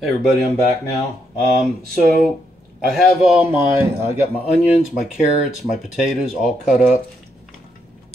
Hey everybody, I'm back now. Um, so I have all my, I got my onions, my carrots, my potatoes all cut up.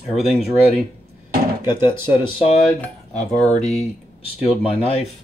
Everything's ready. Got that set aside. I've already steeled my knife,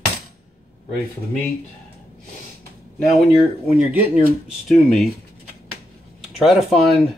ready for the meat. Now when you're when you're getting your stew meat, try to find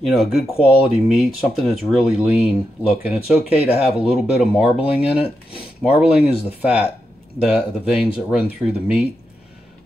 you know a good quality meat, something that's really lean looking. It's okay to have a little bit of marbling in it. Marbling is the fat the, the veins that run through the meat.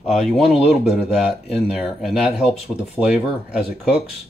Uh, you want a little bit of that in there, and that helps with the flavor as it cooks.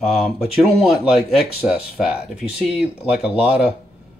Um, but you don't want like excess fat. If you see like a lot of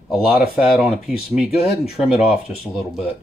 a lot of fat on a piece of meat, go ahead and trim it off just a little bit.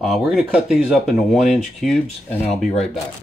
Uh, we're going to cut these up into one inch cubes, and I'll be right back.